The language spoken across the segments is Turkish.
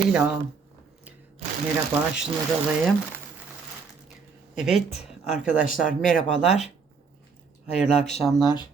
Selam. Merhaba, şunları alayım. Evet arkadaşlar merhabalar. Hayırlı akşamlar.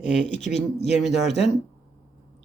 Ee, 2024'ün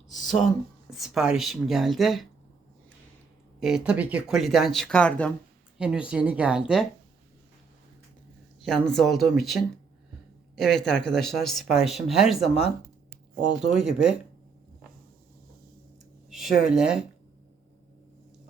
son siparişim geldi. Ee, tabii ki koliden çıkardım. Henüz yeni geldi. Yalnız olduğum için. Evet arkadaşlar siparişim her zaman olduğu gibi şöyle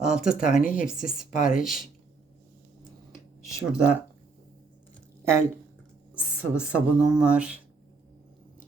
6 tane hepsi sipariş. Şurada el sıvı sabunum var.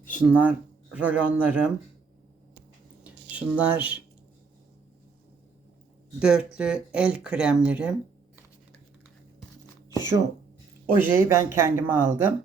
Şunlar rolonlarım. Şunlar dörtlü el kremlerim. Şu ojeyi ben kendime aldım.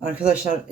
Arkadaşlar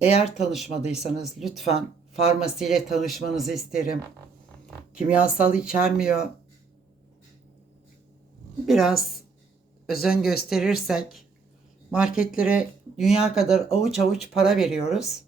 eğer tanışmadıysanız lütfen farmasiyle tanışmanızı isterim. Kimyasal içermiyor. Biraz özen gösterirsek marketlere dünya kadar avuç avuç para veriyoruz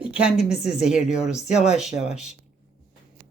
ve kendimizi zehirliyoruz yavaş yavaş.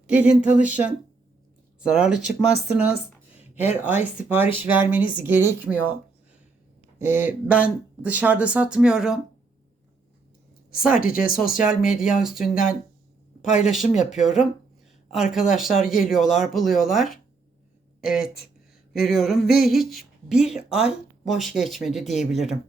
Gelin tanışın. Zararlı çıkmazsınız. Her ay sipariş vermeniz gerekmiyor. Ee, ben dışarıda satmıyorum. Sadece sosyal medya üstünden paylaşım yapıyorum. Arkadaşlar geliyorlar, buluyorlar. Evet, veriyorum ve hiç bir ay boş geçmedi diyebilirim.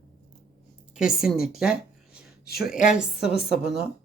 Kesinlikle. Şu el sıvı sabunu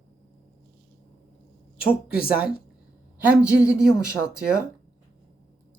çok güzel. Hem cildini yumuşatıyor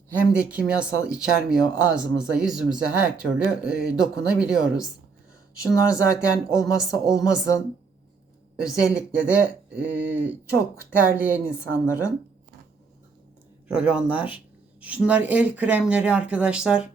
hem de kimyasal içermiyor. Ağzımıza, yüzümüze her türlü e, dokunabiliyoruz. Şunlar zaten olmazsa olmazın. Özellikle de e, çok terleyen insanların rolonlar. Şunlar el kremleri arkadaşlar.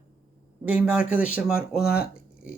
Benim bir arkadaşım var ona e,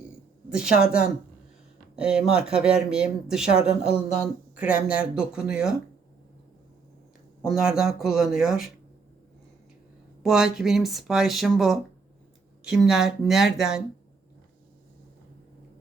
dışarıdan e, marka vermeyeyim. Dışarıdan alınan kremler dokunuyor. Onlardan kullanıyor. Bu ayki benim siparişim bu. Kimler, nereden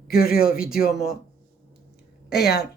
görüyor videomu? Eğer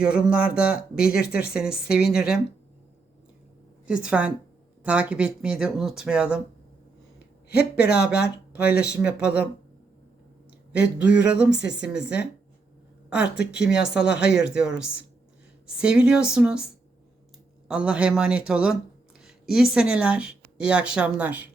yorumlarda belirtirseniz sevinirim. Lütfen takip etmeyi de unutmayalım. Hep beraber paylaşım yapalım ve duyuralım sesimizi. Artık kimyasala hayır diyoruz. Seviliyorsunuz. Allah'a emanet olun. İyi seneler, iyi akşamlar.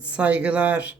Saygılar.